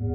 Cole,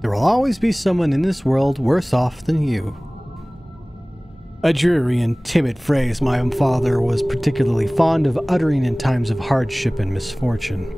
there will always be someone in this world worse off than you. A dreary and timid phrase my own father was particularly fond of uttering in times of hardship and misfortune.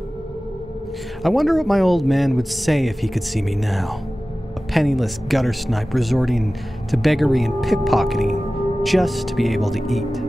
I wonder what my old man would say if he could see me now. A penniless gutter snipe resorting to beggary and pickpocketing just to be able to eat.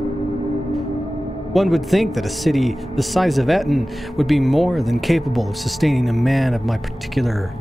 One would think that a city the size of Etten would be more than capable of sustaining a man of my particular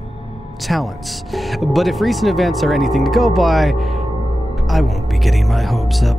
talents. But if recent events are anything to go by, I won't be getting my hopes up.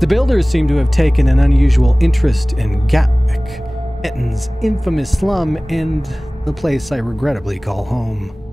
The builders seem to have taken an unusual interest in Gatwick, Etten's infamous slum, and the place I regrettably call home.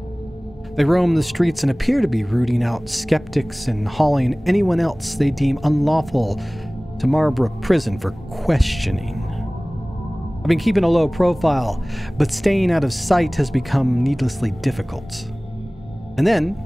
They roam the streets and appear to be rooting out skeptics and hauling anyone else they deem unlawful to Marbrook Prison for questioning. I've been keeping a low profile, but staying out of sight has become needlessly difficult. And then,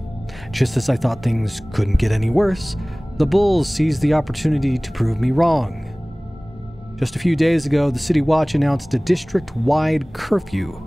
just as I thought things couldn't get any worse, the Bulls seized the opportunity to prove me wrong. Just a few days ago, the City Watch announced a district wide curfew,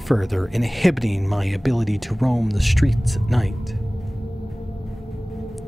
further inhibiting my ability to roam the streets at night.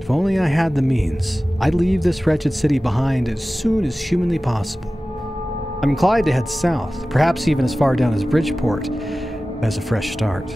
If only I had the means, I'd leave this wretched city behind as soon as humanly possible. I'm inclined to head south, perhaps even as far down as Bridgeport, as a fresh start.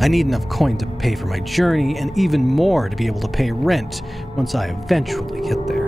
I need enough coin to pay for my journey, and even more to be able to pay rent once I eventually get there.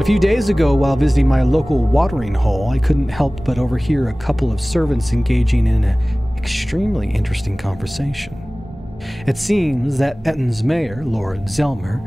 A few days ago, while visiting my local watering hole, I couldn't help but overhear a couple of servants engaging in an extremely interesting conversation. It seems that Etten's mayor, Lord Zelmer,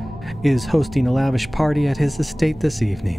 is hosting a lavish party at his estate this evening.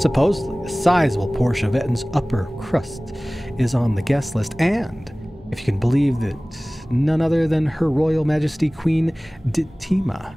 Supposedly, a sizable portion of Etten's upper crust is on the guest list, and, if you can believe that none other than Her Royal Majesty Queen Ditima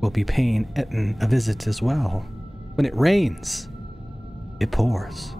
will be paying Etten a visit as well. When it rains, it pours.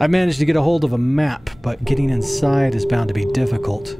I've managed to get a hold of a map, but getting inside is bound to be difficult.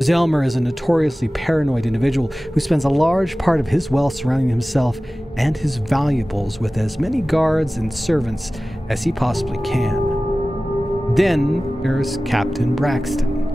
Zelmer is a notoriously paranoid individual who spends a large part of his wealth surrounding himself and his valuables with as many guards and servants as he possibly can. Then there's Captain Braxton,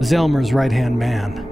Zelmer's right hand man,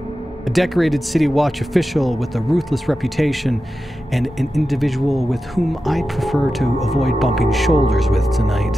a decorated City Watch official with a ruthless reputation and an individual with whom I prefer to avoid bumping shoulders with tonight.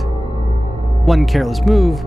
One careless move,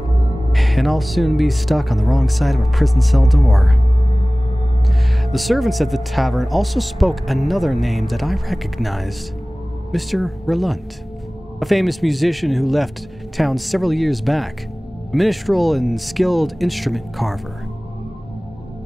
and I'll soon be stuck on the wrong side of a prison cell door. The servants at the tavern also spoke another name that I recognized Mr. Relunt, a famous musician who left town several years back, a minstrel and skilled instrument carver.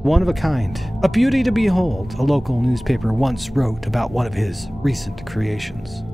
One of a kind, a beauty to behold, a local newspaper once wrote about one of his recent creations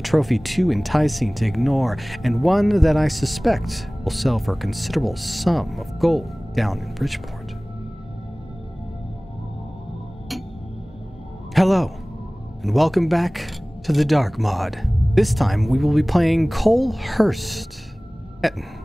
A trophy too enticing to ignore, and one that I suspect will sell for a considerable sum of gold down in Bridgeport. Hello, and welcome back to the Dark Mod. This time we will be playing Cole Hurst Etten.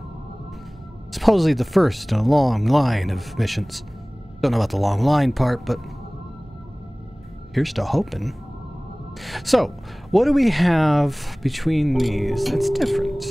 Supposedly the first in a long line of missions. Don't know about the long line part, but here's to hoping. So, what do we have between these that's different?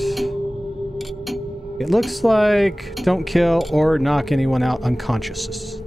It looks like don't kill or knock anyone out unconscious.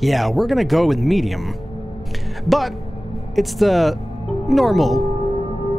Yeah, we're gonna go with medium. But it's the normal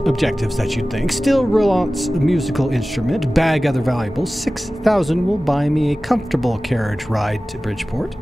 objectives that you'd think. Still Rolant's musical instrument, bag other valuables. 6,000 will buy me a comfortable carriage ride to Bridgeport.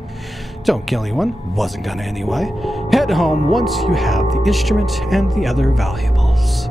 Don't kill anyone, wasn't gonna anyway. Head home once you have the instrument and the other valuables.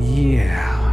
Yeah.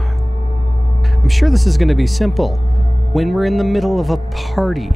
I'm sure this is gonna be simple when we're in the middle of a party.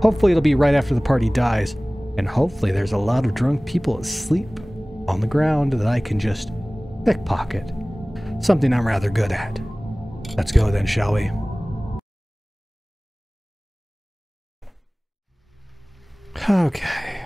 Hopefully it'll be right after the party dies, and hopefully there's a lot of drunk people asleep on the ground that I can just pickpocket. Something I'm rather good at. Let's go then, shall we? Okay.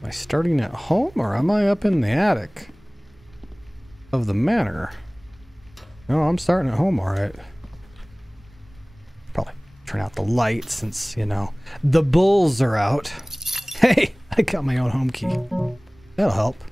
Am I starting at home or am I up in the attic of the manor? No, I'm starting at home, alright. Probably Turn out the light since, you know, the bulls are out. Hey, I got my own home key. That'll help.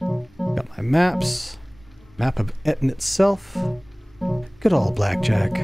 Got my maps. Map of Etten itself. Good old blackjack.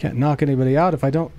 Can't knock anybody out if I don't...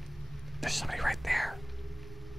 There's somebody right there.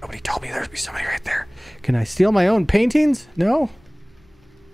Nobody told me there'd be somebody right there. Can I steal my own paintings? No?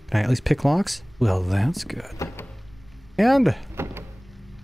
Can I at least pick locks? Well, that's good. And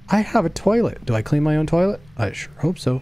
I have a toilet. Do I clean my own toilet? I sure hope so.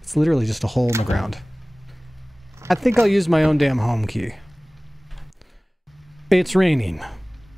It's literally just a hole in the ground. I think I'll use my own damn home key. It's raining.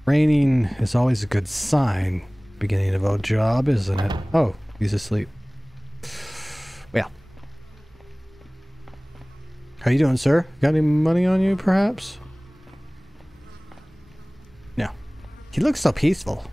Raining is always a good sign. Beginning of a job, isn't it? Oh, he's asleep. Well. How you doing, sir? Got any money on you, perhaps? No. He looks so peaceful.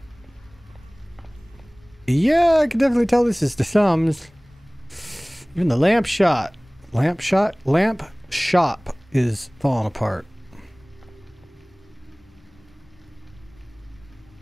Yeah, I can definitely tell this is the Slums. Even the lamp shot, lamp shot, lamp shop is falling apart.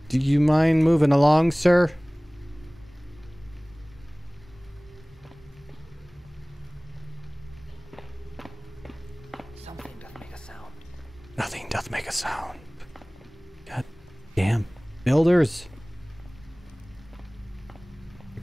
Do you mind moving along, sir? Something doth make a sound. Nothing doth make a sound. God damn builders.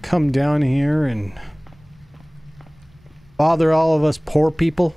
Come down here and bother all of us poor people.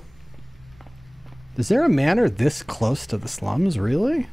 Is there a manor this close to the slums, really?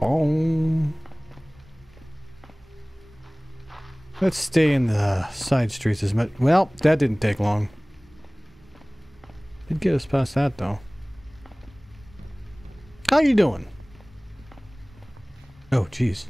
Oh. Let's stay in the side streets as much. Well, that didn't take long. Did get us past that though. How you doing? Oh, jeez.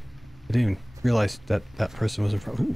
I didn't even realize that that person was in front. Ooh.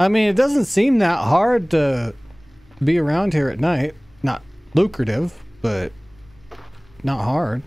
I mean, it doesn't seem that hard to be around here at night. Not lucrative, but not hard.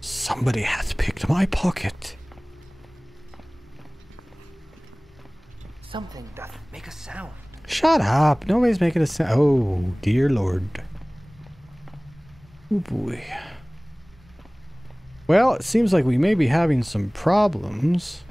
Somebody has picked my pocket. Something doth make a sound. Shut up. Nobody's making a sound. Oh, dear lord. Oh boy. Well, it seems like we may be having some problems.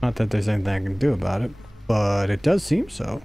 Not that there's anything I can do about it, but it does seem so.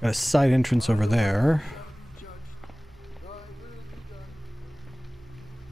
Got a side entrance over there.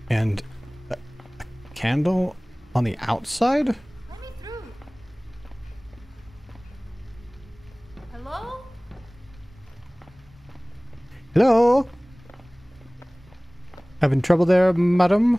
And a, a candle on the outside? Let me through. Hello? Hello? Having trouble there, madam?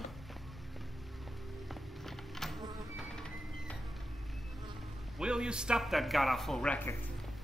You stop that god-awful racket?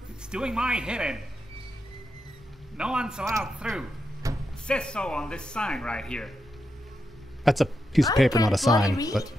It's doing my head in. No one's allowed through. It says so on this sign right here. That's a piece of paper, not a sign, read. but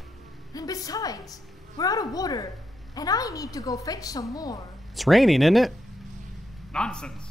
And besides, we're out of water, and I need to go fetch some more. it's raining, isn't it? Nonsense.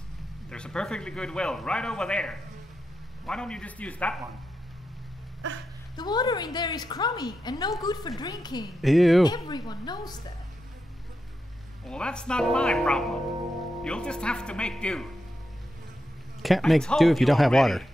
There's a perfectly good well right over there. Why don't you just use that one? The water in there is crummy and no good for drinking. Ew. Everyone knows that. Well, that's not my problem. You'll just have to make do. Can't make do if you don't have already. water.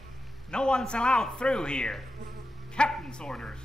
No one's allowed through here. Captain's orders.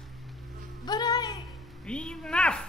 But I. Enough!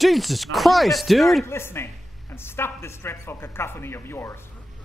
Jesus Now you Christ, best start dude! listening and stop this dreadful cacophony of yours,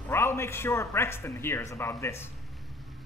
or I'll make sure Braxton hears about this.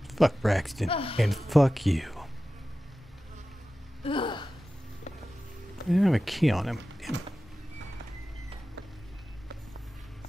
Fuck Braxton. and fuck you. I didn't have a key on him. Damn.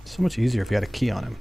So much easier if you had a key on him.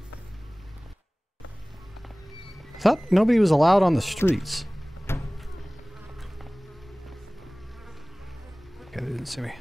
I thought nobody was allowed on the streets. Okay, they didn't see me.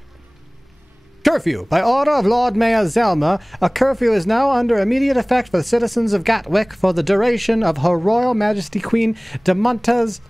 Curfew! By order of Lord Mayor Zelmer, a curfew is now under immediate effect for the citizens of Gatwick for the duration of Her Royal Majesty Queen Demonta's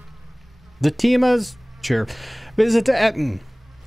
Detima's sure, visit to Etten.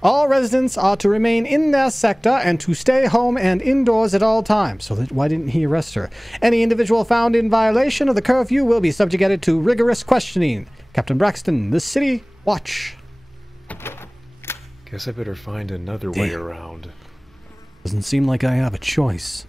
All residents are to remain in their sector and to stay home and indoors at all times. So that, why didn't he arrest her? Any individual found in violation of the curfew will be subjected to rigorous questioning. Captain Braxton, the city watch. Guess I better find another way around. Doesn't seem like I have a choice.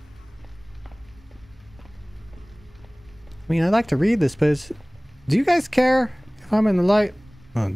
I mean, I'd like to read this, but do you guys care if I'm in the light? Uh,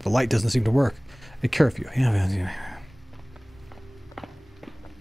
the light doesn't seem to work. A curfew. Yeah, yeah.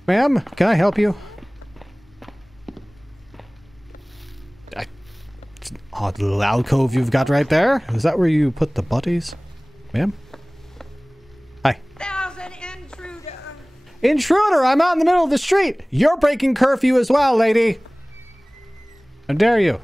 Ma'am, can I help you? I, it's an odd little alcove you've got right there. Is that where you put the bodies? Ma'am? Hi. There's an intruder. Intruder! I'm out in the middle of the street! You're breaking curfew as well, lady! How dare you?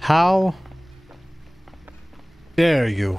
How dare you?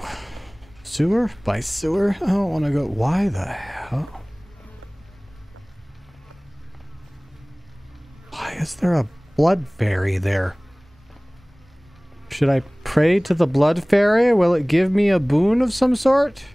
Sewer? By sewer? I don't want to go. Why the hell? Why is there a blood fairy there? Should I pray to the blood fairy? Will it give me a boon of some sort?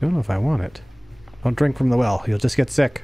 Don't know if I want it. Don't drink from the well. You'll just get sick.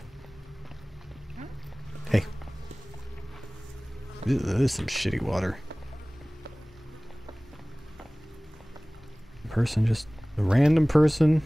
Hey. This is some shitty water. Person, just a random person.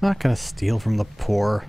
Not gonna steal from the poor.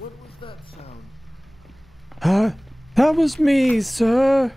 What was that sound? Uh, that was me, sir.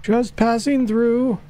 Just passing through.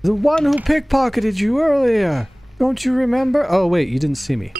The one who pickpocketed you earlier. Don't you remember? Oh, wait, you didn't see me.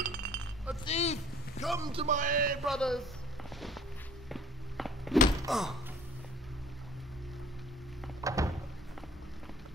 A thief! Come to my aid, brothers!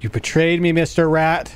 You betrayed me, Mr. Rat.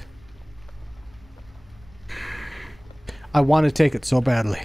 I want to take it so badly.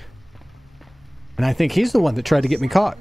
And I think he's the one that tried to get me caught.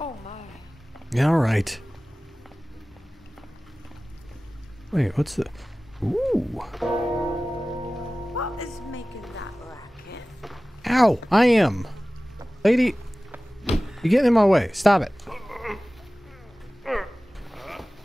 Oh my. Yeah, all right. Wait, what's the... Ooh. What is making that racket? Ow! I am. Lady, you're getting in my way. Stop it.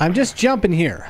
I'm just jumping here.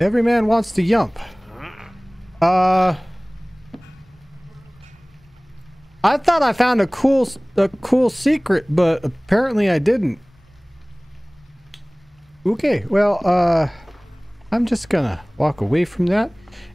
Every man wants to jump. Uh... I thought I found a cool, a cool secret, but apparently I didn't. Okay, well, uh, I'm just gonna walk away from that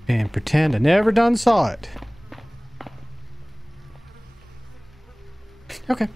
and pretend I never done saw it. Okay.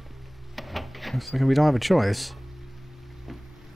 Looks like we don't have a choice.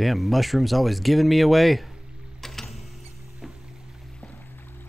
Damn, mushrooms always giving me away.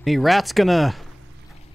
Any rats gonna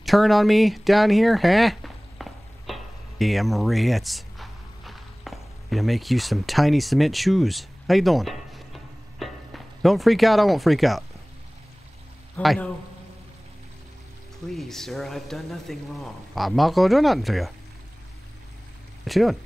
turn on me down here, huh? Damn rats. Gonna make you some tiny cement shoes. How you doing? Don't freak out, I won't freak out. Oh Hi. no. Please, sir, I've done nothing wrong. I'm not gonna do nothing to you. What you doing?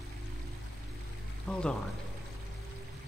Hold on.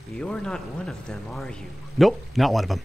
You're not one of them, are you? Nope, not one of them.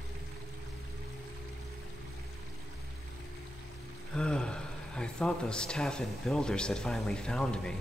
I thought those Taffin builders had finally found me.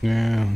Yeah,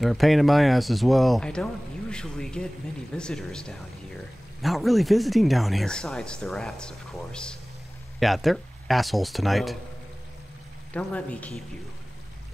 they're a pain in my ass as well. I don't usually get many visitors down here. Not really visiting down here. Besides the rats, of course. Yeah, they're assholes tonight. Well, don't let me keep you.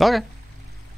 Okay.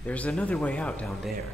There's another way out down there.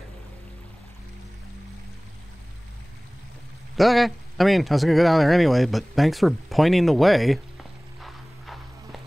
Okay. I mean, I was gonna go down there anyway, but thanks for pointing the way.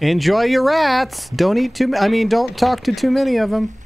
Enjoy your rats. Don't eat too. I mean, don't talk to too many of them.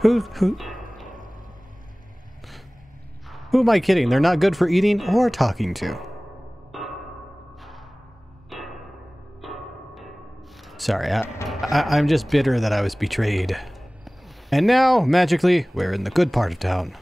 Who who? Who am I kidding? They're not good for eating or talking to. Sorry, I, I, I'm just bitter that I was betrayed. And now, magically, we're in the good part of town.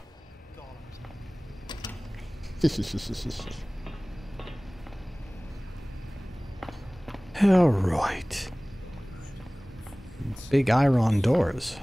All right. Big iron doors.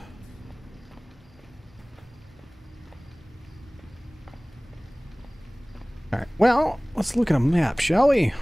All right. Well, let's look at a map, shall we?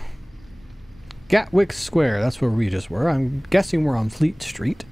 Gatwick Square. That's where we just were. I'm guessing we're on Fleet Street.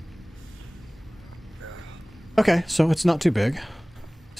Okay, so it's not too big.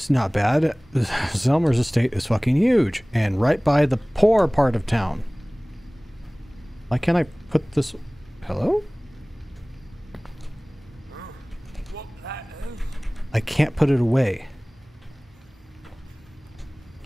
It's not bad. Zelmer's estate is fucking huge and right by the poor part of town. Why can't I put this... Hello? I can't put it away.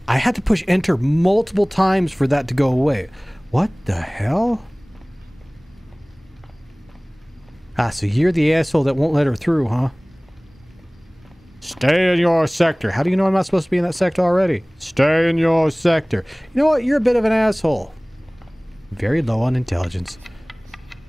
I had to push enter multiple times for that to go away. What the hell? Ah, so you're the asshole that won't let her through, huh? Stay in your sector. How do you know I'm not supposed to be in that sector already? Stay in your sector. You know what? You're a bit of an asshole. Very low on intelligence.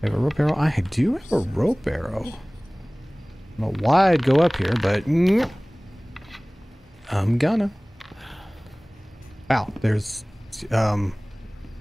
I have a rope arrow. I do have a rope arrow. I don't know why I'd go up here, but mm, I'm gonna. Wow, there's, um,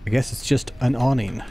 I guess it's just an awning.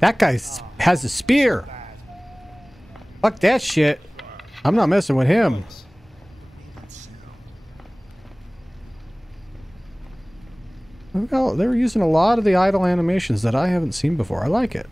That guy has a spear. Fuck that shit. I'm not messing with him. Well, they were using a lot of the idle animations that I haven't seen before. I like it.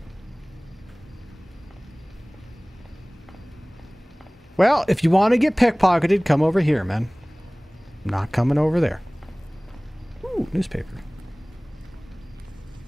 Well, if you want to get pickpocketed, come over here, man. I'm not coming over there. Ooh, newspaper.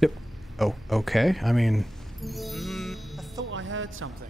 Yep. Oh, okay. I mean, mm, I thought I heard something.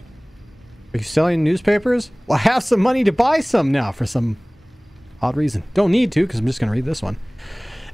Are you selling newspapers? Well, I have some money to buy some now for some odd reason. Don't need to, because I'm just going to read this one.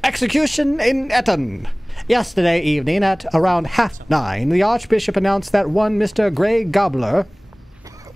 Execution in Eton. Yesterday evening at around half nine, the Archbishop announced that one Mr. Grey Gobbler,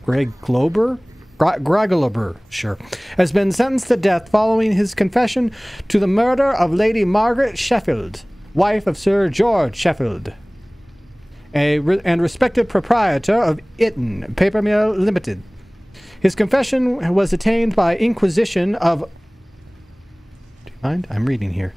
Grey Glober? Gragalober, sure, has been sentenced to death following his confession to the murder of Lady Margaret Sheffield, wife of Sir George Sheffield, re- and respected proprietor of Eton Paper Mill Limited. His confession was attained by inquisition of. Do you mind? I'm reading here.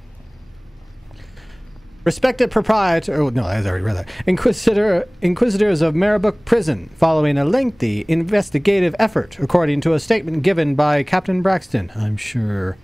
Respected proprietor. Oh no, I already read that. Inquisitor, inquisitors of Marybrook Prison, following a lengthy investigative effort, according to a statement given by Captain Braxton. I'm sure.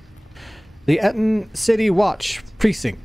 The Eton City Watch precinct.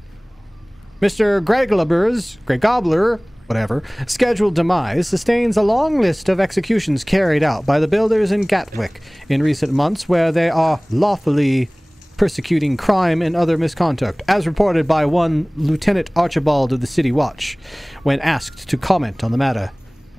Mr. Greglober's, Gregobler, whatever, scheduled demise sustains a long list of executions carried out by the builders in Gatwick in recent months where they are lawfully persecuting crime and other misconduct, as reported by one Lieutenant Archibald of the City Watch, when asked to comment on the matter.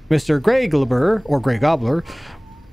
Mr. Greyglober, or Grey Gobbler,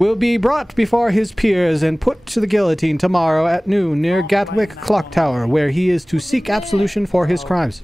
will be brought before his peers and put to the guillotine tomorrow at noon near Gatwick Clock Tower, where he is to seek absolution for his crimes.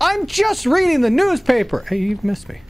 I'm just reading the newspaper! Hey, you've missed me.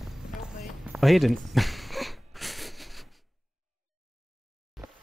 Oh, he didn't.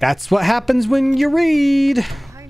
That's what happens when you read.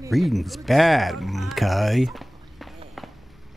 Reading's bad, okay?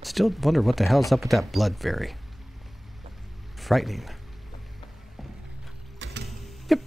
Still wonder what the hell's up with that blood fairy. Frightening. Yep.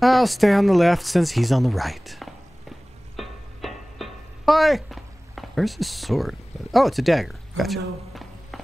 I'll stay on the left since he's on the right. Hi! Where's his sword? Oh, it's a dagger. Gotcha.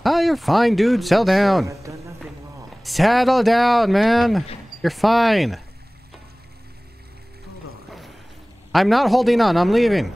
Ah, you're fine, dude. Settle down. I've done nothing wrong. Settle down, man. You're fine. I'm not holding on. I'm leaving.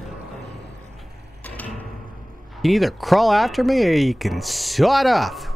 You can either crawl after me or you can sawed off.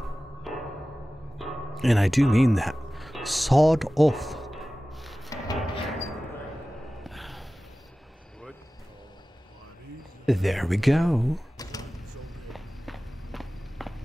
And I do mean that. Sawed off. There we go.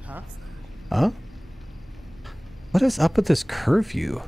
Huh? Huh? What is up with this curfew?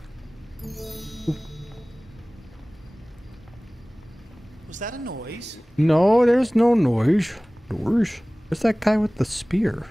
Was that a noise? No, there's no noise. Noise. Where's that guy with the spear?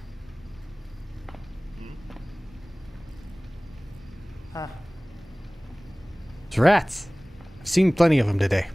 Huh. It's rats. I've seen plenty of them today.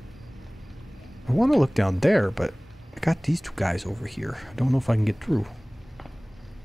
I want to look down there, but I got these two guys over here. I don't know if I can get through.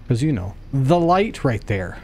Because, you know, the light right there.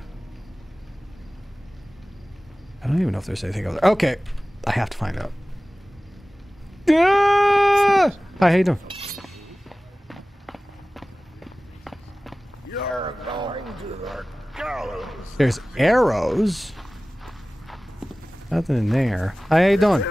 I don't even know if there's anything over there. Okay. I have to find out. Ah! I hate them. You're going to the gallows. There's arrows. Nothing in there. How you doing?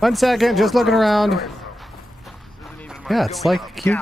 One second, just looking around. Yeah, it's like you.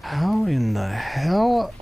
How in the hell?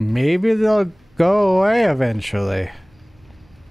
Maybe they'll go away eventually.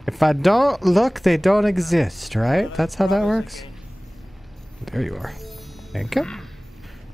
If I don't look, they don't exist, right? That's how that works? There you are. Thank you.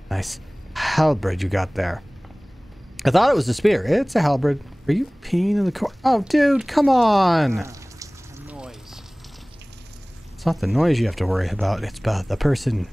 Nice halberd you got there. I thought it was a spear. It's a halberd. Are you peeing in the corner? Oh, dude, come on. It's not the noise you have to worry about. It's about the person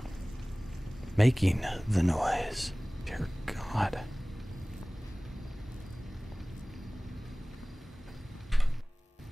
making the noise. Dear God.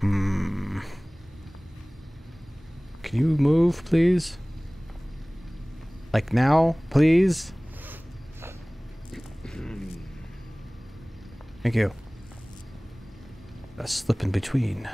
Hmm. Can you move, please? Like now, please? Thank you. A slip in between.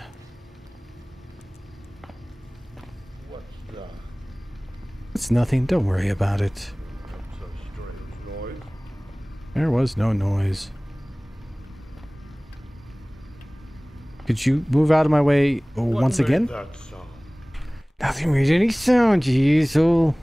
What's that? It's nothing. Don't worry about it. That's a strange noise. There was no noise. Could you move out of my way oh, What once again? Nothing made any sound, Jeezel.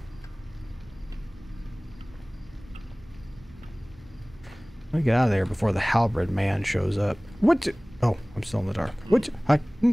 Let me get out of there before the halberd man shows up. What? Oh, I'm still in the dark. What? Hi. Hmm.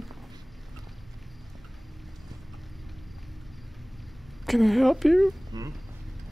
Can I help you?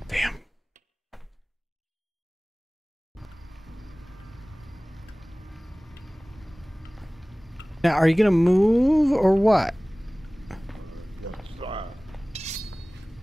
Damn. Now, are you gonna move or what?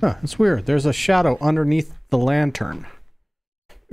Huh, it's weird. There's a shadow underneath the lantern.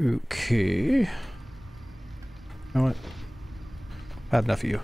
Okay. You know what? Had enough of you.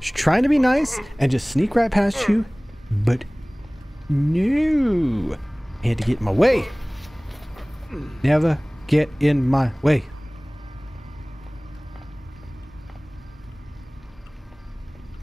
She's trying to be nice and just sneak right past you, but no. I had to get in my way. Never get in my way.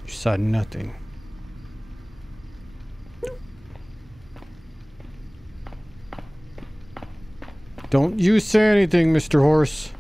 You saw nothing. Don't you say anything, Mr. Horse.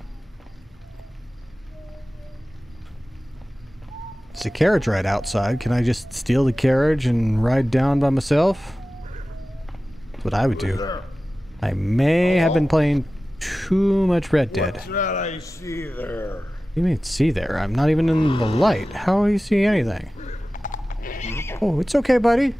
A carriage right outside. Can I just steal the carriage and ride down by myself? That's what I would do. I may have been playing too much Red Dead. What's that I see there? You may see there. I'm not even in the light. How will you see anything? Oh, it's okay, buddy.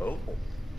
Oh,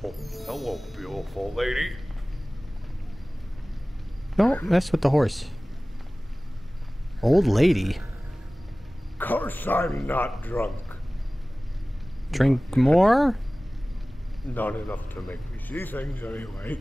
oh, hello, beautiful lady. Don't mess with the horse. Old lady. Course I'm not drunk. Drink more? Not enough to make me see things anyway.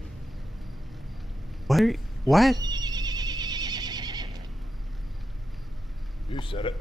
What? You, what? You said it.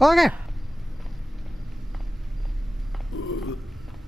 Okay.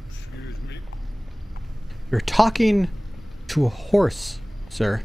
Excuse me. You're talking to a horse, sir.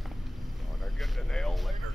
Wanna get the nail later?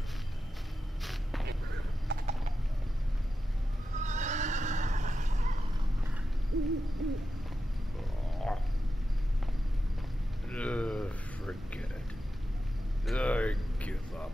Ugh, forget it. I give up.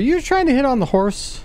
Were you trying to hit on the horse?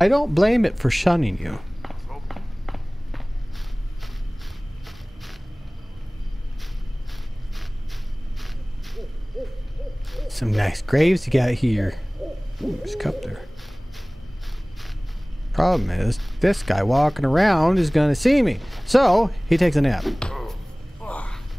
I don't blame it for shunning you. Some nice graves you got here. Ooh, there's a cup there. Problem is, this guy walking around is gonna see me. So, he takes a nap.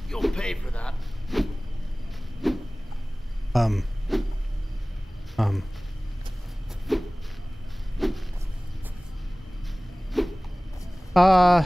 You'll pay for that. Um. Um. Uh.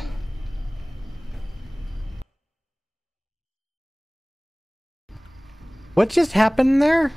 What just happened there?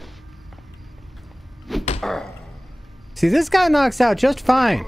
See, this guy knocks out just fine.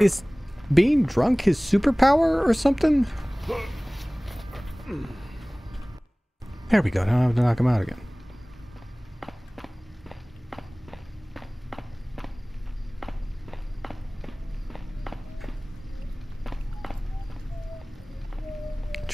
Is being drunk his superpower or something? There we go. Now I have to knock him out again.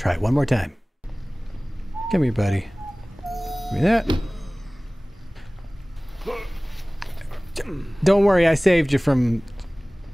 Try it one more time. Come here, buddy. Give me that. Don't worry, I saved you from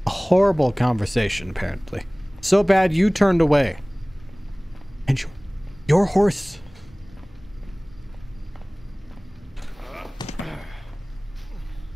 a horrible conversation, apparently. So bad you turned away. And your, your horse.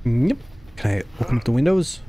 Yep. Can I open up the windows?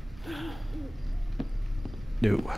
No.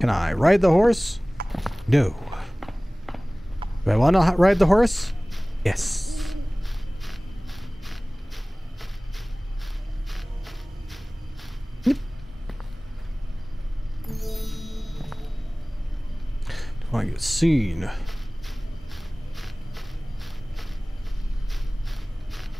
Can I ride the horse? No. Do I want to ride the horse? Yes. Do I get seen?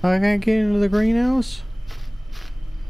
I can't get into the greenhouse?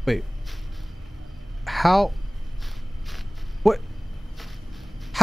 Wait. How?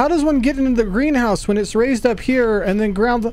How does one get into the greenhouse when it's raised up here and then ground.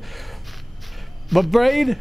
My brain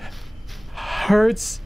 hurts.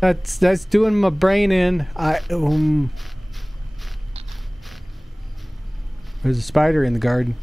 That's that's doing my brain in. I um. There's a spider in the garden.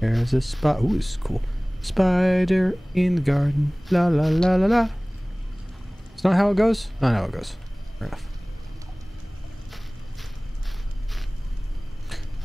There's a spot. Ooh, is cool. Spider in the garden. La la la la la. It's not how it goes? Not how it goes. Fair enough.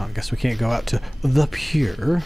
I guess we can't go out to the pier.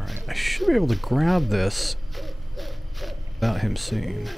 Alright, I should be able to grab this without him seeing.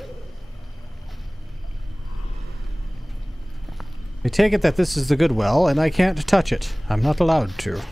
I take it that this is the good well, and I can't touch it. I'm not allowed to.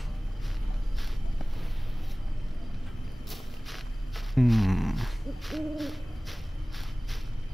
Hmm.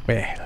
Well.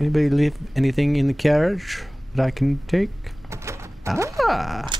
Anybody leave anything in the carriage that I can take? Ah!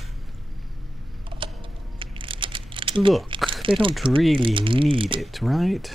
Look, they don't really need it, right?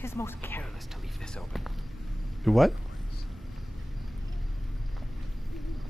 Tis most careless to leave this open. Do what?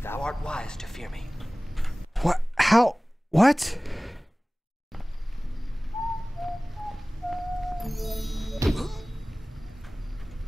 Thou art wise to fear me. What? How? What?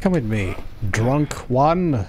Come with me, drunk one.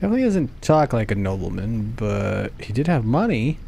Definitely doesn't talk like a nobleman, but he did have money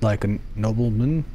like a nobleman.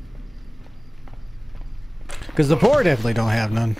Because the poor definitely don't have none.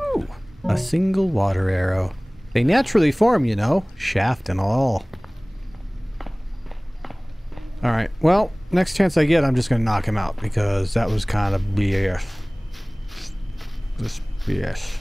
Ooh, a single water arrow. They naturally form, you know, shaft and all. Alright, well, next chance I get, I'm just gonna knock him out because that was kind of BS. Just BS.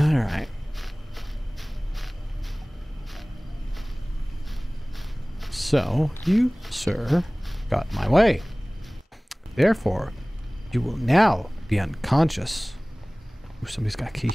Alright. So, you, sir, got my way. Therefore, you will now be unconscious. Ooh, somebody's got a key.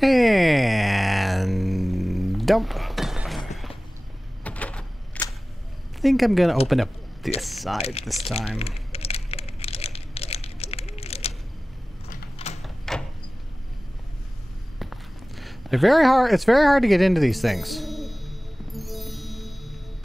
And dump. I think I'm gonna open up this side this time. They're very hard. It's very hard to get into these things.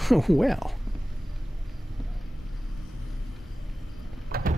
well.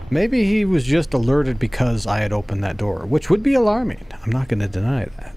Maybe he was just alerted because I had opened that door, which would be alarming. I'm not going to deny that.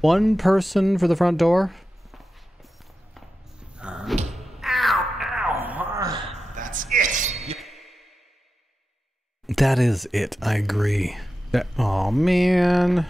One person for the front door? That's it. You That is it. I agree. That. Oh man.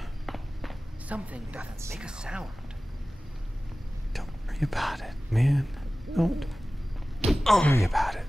Something doesn't make a sound. Don't worry about it, man. Don't worry about it.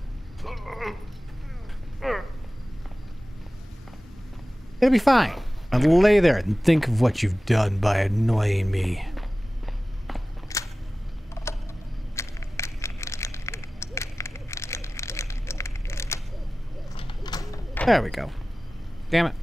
It'll be fine. I'll lay there and think of what you've done by annoying me. There we go. Damn it.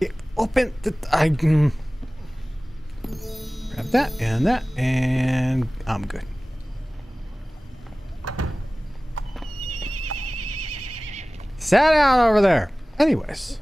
Yeah, open the. I. Mm. Grab that and that, and I'm good. Sat down over there. Anyways.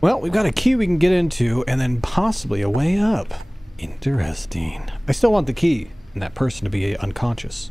Well, we've got a key we can get into, and then possibly a way up. Interesting. I still want the key and that person to be unconscious.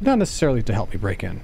Not necessarily to help me break in.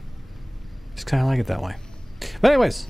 Just kind of like it that way. But anyways,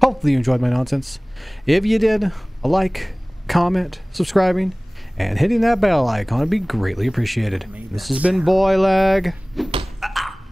hopefully you enjoyed my nonsense. If you did, a like, comment, subscribing, and hitting that bell icon would be greatly appreciated. This has been Boylag,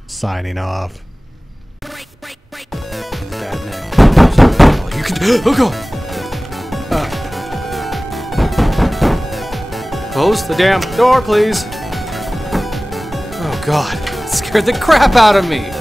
signing off. Oh god! Uh. Close the damn door, please. Oh god, it scared the crap out of me.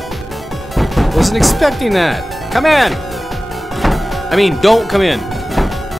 Wasn't expecting that. Come in. I mean, don't come in.